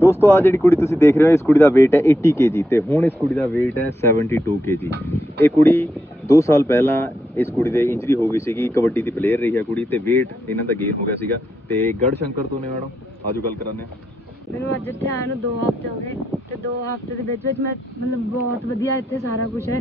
ਦੋਸਤੋ ਆ ਜਿਹੜੀ ਕੁੜੀ ਤੁਸੀਂ ਦੇਖ ਰਹੇ ਹੋ, ਇਸ ਕੁੜੀ ਦਾ weight ਹੈ 80 kg ਤੇ ਹੁਣ ਇਸ ਕੁੜੀ ਦਾ weight ਹੈ 72 kg ਇਹ ਕੁੜੀ 2 ਸਾਲ ਪਹਿਲਾਂ ਇਸ ਕੁੜੀ ਦੇ ਇੰਜਰੀ ਹੋ ਗਈ ਸੀਗੀ, ਕਬੱਡੀ ਦੀ ਪਲੇਅਰ ਰਹੀ ਹੈ ਕੁੜੀ ਤੇ weight ਇਹਨਾਂ ਦਾ ਗੇਨ ਹੋ ਗਿਆ ਸੀਗਾ। ਤੇ ਗੜ ਸ਼ੰਕਰ ਤੋਂ ਨੇ ਮੈਡਮ, ਆਜੋ ਗੱਲ ਕਰਾਂਦੇ ਆ ਮੈਨੂੰ ਅੱਜ ਇੱਥੇ ਆਇਆ ਨੂੰ 2 ਹਫ਼ਤੇ ਹੋ ਗਏ ਤੇ 2 ਹਫ਼ਤੇ ਦੇ ਵਿੱਚ ਵਿੱਚ ਮੈਂ ਮਤਲਬ ਬਹੁਤ ਵਧੀਆ ਇੱਥੇ ਸਾਰਾ ਕੁਝ ਹੈ।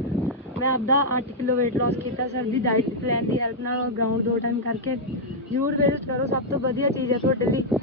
ਮੈਂ ਆਪਦਾ 8 ਕਿਲੋ weight loss ਕੀਤਾ, ਸਰ ਦੀ ਡਾਈਟ ਪਲਾਨ ਦੀ ਹੈਲਪ ਨਾਲ ਗਰਾਊਂਡ ਦੋ ਟਾਈਮ ਕਰਕੇ ਜ਼ਰੂਰ ਵਿਜ਼ਿਟ ਕਰੋ, ਸਭ ਤੋਂ ਵਧੀਆ ਚੀਜ਼ ਹੈ ਤੁਹਾਡੇ ਲਈ।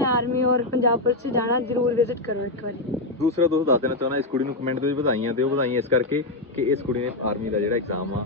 ਨੇ ਆਰਮੀ ਔਰ ਪੰਜਾਬ ਪੁਲਿਸ 'ਚ ਜਾਣਾ ਜ਼ਰੂਰ ਵਿਜ਼ਿਟ ਕਰੋ ਇੱਕ ਵਾਰੀ। ਦੂਸਰਾ ਦੋਸਤ ਦੱਸ ਦੇਣਾ ਚਾਹੁੰਦਾ, ਇਸ ਕੁੜੀ ਨੂੰ ਕਮੈਂਟ ਦੇ ਵਿੱਚ ਵਧਾਈਆਂ, ਦਿਓ ਵਧਾਈਆਂ ਇਸ ਕਰਕੇ ਕਿ ਇਸ ਕੁੜੀ ਨੇ ਆਰਮੀ ਦਾ ਜਿਹੜਾ ਐਗਜ਼ਾਮ ਆ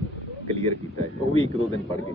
ਕਲੀਅਰ ਕੀਤਾ ਹੈ। ਉਹ ਵੀ ਇੱਕ ਦੋ ਦਿਨ ਪੜ੍ਹ ਕੇ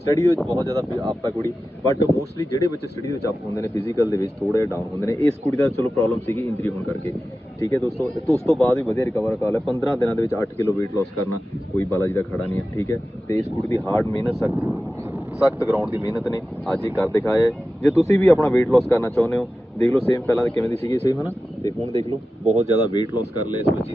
ਸਟੱਡੀ ਵਿੱਚ ਬਹੁਤ ਜ਼ਿਆਦਾ ਆਪ ਹੈ ਕੁੜੀ ਬਟ ਮੋਸਟਲੀ ਜਿਹੜੇ ਬੱਚੇ ਸਟੱਡੀ ਵਿੱਚ ਆਪ ਹੁੰਦੇ ਨੇ ਫਿਜ਼ੀਕਲ ਦੇ ਵਿੱਚ ਥੋੜੇ ਡਾਊਨ ਹੁੰਦੇ ਨੇ, ਇਸ ਕੁੜੀ ਦਾ ਚਲੋ ਪ੍ਰੋਬਲਮ ਸੀਗੀ ਇੰਜਰੀ ਹੋਣ ਕਰਕੇ। ਠੀਕ ਹੈ ਦੋਸਤੋ, ਤੇ ਉਸ ਤੋਂ ਬਾਅਦ ਵੀ ਵਧੀਆ ਰਿਕਵਰ ਕਰ ਲਿਆ। 15 ਦਿਨਾਂ ਦੇ ਵਿੱਚ 8 ਕਿਲੋ weight loss ਕਰਨਾ, ਕੋਈ ਬਾਲਾ ਜੀ ਦਾ ਖੜਾ ਨਹੀਂ ਹੈ, ਠੀਕ ਹੈ। ਤੇ ਇਸ ਕੁੜੀ ਦੀ ਹਾਰਡ ਮਿਹਨਤ ਸਖਤ ਸਖਤ ਗਰਾਊਂਡ ਦੀ ਮਿਹਨਤ ਨੇ, ਅੱਜ ਇਹ ਕਰ ਦਿਖਾਇਆ ਹੈ। ਜੇ ਤੁਸੀਂ ਵੀ ਆਪਣਾ weight loss ਕਰਨਾ ਚਾਹੁੰਦੇ ਹੋ, ਦੇਖ ਲਓ ਸੇਮ ਪਹਿਲਾਂ ਕਿਵੇਂ ਦੀ ਸੀਗੀ ਸੇਮ ਹਨਾ? ਤੇ ਹੁਣ ਦੇਖ ਲਓ, ਬਹੁਤ ਜ਼ਿਆਦਾ weight loss ਕਰ ਲਿਆ ਇਸ ਬੱਚੀ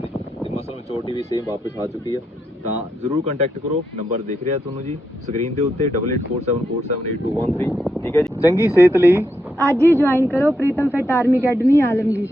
ਨੇ। ਤੇ ਮਸਲ ਮੈਚੋਰਟੀ ਵੀ ਸੇਮ ਵਾਪਸ ਆ ਚੁੱਕੀ ਹੈ ਤਾਂ ਜ਼ਰੂਰ ਕੰਟੈਕਟ ਕਰੋ ਨੰਬਰ ਦਿਖ ਰਿਹਾ ਤੁਹਾਨੂੰ ਜੀ। ਸਕਰੀਨ ਦੇ ਉੱਤੇ 8847478213 ਠੀਕ ਹੈ ਜੀ? ਚੰਗੀ ਸਿਹਤ ਲਈ ਅੱਜ ਹੀ ਜੁਆਇਨ ਕਰੋ Pritam fit army academy, Alamgir.